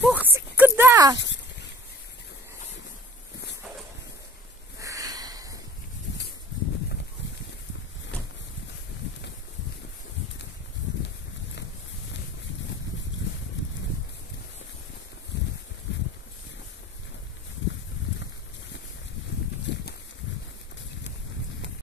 Porra, que dá!